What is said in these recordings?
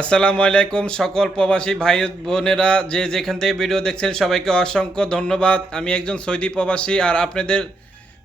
আসসালামু আলাইকুম সকল প্রবাসী ভাই বোনেরা। যে যেখান থেকে ভিডিও দেখছেন সবাইকে অসংখ্য ধন্যবাদ। আমি একজন সৌদি প্রবাসী আর আপনাদের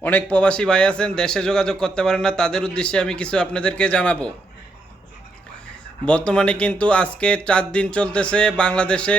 অনেক প্রবাসী ভাই আছেন, দেশে যোগাযোগ করতে পারেন না, তাদের উদ্দেশ্যে আমি কিছু আপনাদেরকে জানাব। বর্তমানে কিন্তু আজকে চার দিন চলতেছে বাংলাদেশে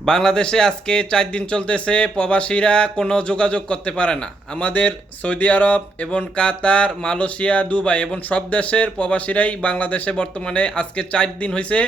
বাংলাদেশে আজকে চার দিন চলতেছে, প্রবাসীরা কোনো যোগাযোগ করতে পারে না। আমাদের সৌদি আরব এবং কাতার, মালয়েশিয়া, দুবাই এবং সব দেশের প্রবাসীরাই বাংলাদেশে বর্তমানে আজকে চার দিন হয়েছে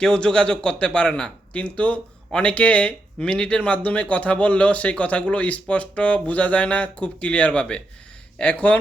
কেউ যোগাযোগ করতে পারে না। কিন্তু অনেকে মিনিটের মাধ্যমে কথা বললেও সেই কথাগুলো স্পষ্ট বোঝা যায় না খুব ক্লিয়ারভাবে এখন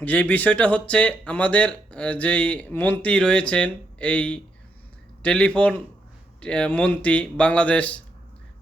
যে বিষয়টা হচ্ছে, আমাদের যেই মন্ত্রী রয়েছেন, এই টেলিফোন মন্ত্রী, বাংলাদেশ,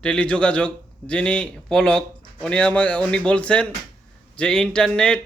টেলিযোগাযোগ, যিনি পলক, উনি আমা, উনি বলছেন যে ইন্টারনেট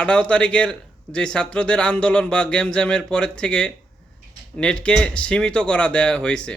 আঠারো তারিখের যে ছাত্রদের আন্দোলন বা গেম জ্যামের পরের থেকে নেটকে সীমিত করা দেয়া হয়েছে।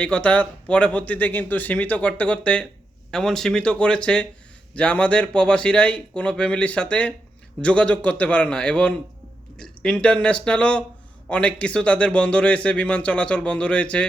এই কথার পরবর্তীতে কিন্তু সীমিত করতে করতে এমন সীমিত করেছে যে আমাদের প্রবাসীরাই কোনো ফ্যামিলির সাথে যোগাযোগ করতে পারে না এবং ইন্টারন্যাশনালও অনেক কিছু তাদের বন্ধ রয়েছে, বিমান চলাচল বন্ধ রয়েছে।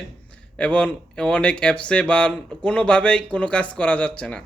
এবং অনেক অ্যাপসে বা কোনোভাবেই কোনো কাজ করা যাচ্ছে না।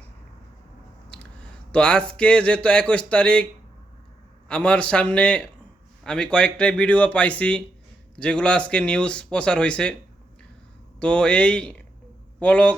তো আজকে যেহেতু একুশ তারিখ, আমার সামনে আমি কয়েকটাই ভিডিও পাইছি, যেগুলো আজকে নিউজ প্রচার হয়েছে তো এই পলক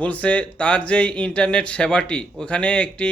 বলছে, তার যেই ইন্টারনেট সেবাটি, ওখানে একটি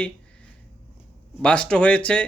বাষ্ট হয়েছে,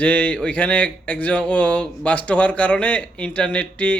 যে ওইখানে একজন ও বাষ্ট হওয়ার কারণে ইন্টারনেটটি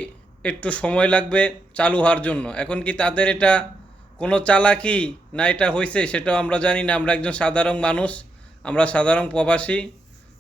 একটু সময় লাগবে চালু হওয়ার জন্য। এখন কি তাদের এটা কোনো চালাকি না এটা হয়েছে সেটাও আমরা জানি না। আমরা একজন সাধারণ মানুষ, আমরা সাধারণ প্রবাসী।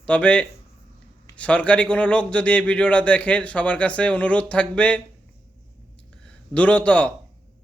তবে সরকারি কোনো লোক যদি এই ভিডিওটা দেখে, সবার কাছে অনুরোধ থাকবে, দ্রুত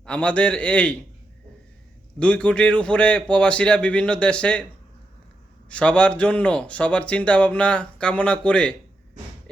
আমাদের এই দুই কোটির উপরে প্রবাসীরা বিভিন্ন দেশে সবার জন্য, সবার চিন্তা ভাবনা কামনা করে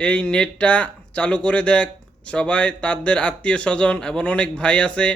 এই নেটটা চালু করে দেখ। সবাই তাদের আত্মীয় স্বজন এবং অনেক ভাই আছে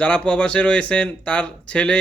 যারা প্রবাসে রয়েছেন, তার ছেলে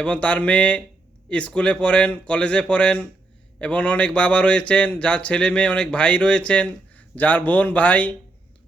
এবং তার মেয়ে স্কুলে পড়েন, কলেজে পড়েন এবং অনেক বাবা রয়েছেন, যার ছেলে মেয়ে, অনেক ভাই রয়েছেন, যার বোন, ভাই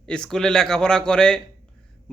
স্কুলে লেখাপড়া করে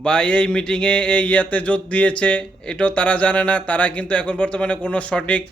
বা এই মিটিংয়ে এই ইয়াতে যোগ দিয়েছে, এটাও তারা জানে না, তারা কিন্তু এখন বর্তমানে কোনো সঠিক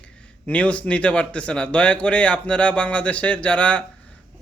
নিউজ নিতে পারতেছে না। দয়া করে আপনারা বাংলাদেশের যারা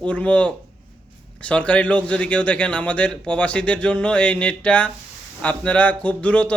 উর্ম সরকারি লোক যদি কেউ দেখেন, আমাদের প্রবাসীদের জন্য এই নেটটা আপনারা খুব দ্রুত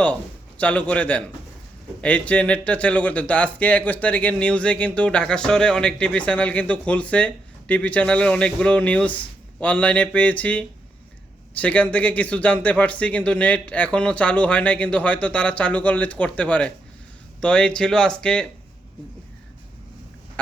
চালু করে দেন। এই যে নেটটা চালু করে দেন। তো আজকে একুশ তারিখের নিউজে কিন্তু ঢাকা শহরে অনেক টিভি চ্যানেল কিন্তু খুলছে। টিভি চ্যানেলের অনেকগুলো নিউজ অনলাইনে পেয়েছি। সেখান থেকে কিছু জানতে পারছি, কিন্তু নেট এখনও চালু হয় নাই, কিন্তু হয়তো তারা চালু করলে করতে পারে। তো এই ছিল আজকে।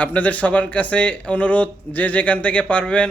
আপনাদের সবার কাছে অনুরোধ, যে যেখান থেকে পারবেন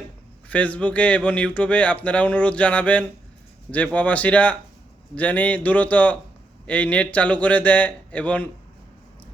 ফেসবুকে এবং ইউটিউবে আপনারা অনুরোধ জানাবেন যে প্রবাসীরা যেনি দ্রুত এই নেট চালু করে দেয় এবং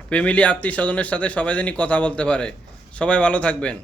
ফ্যামিলি আত্মীয় স্বজনের সাথে সবাই যেন কথা বলতে পারে। সবাই ভালো থাকবেন।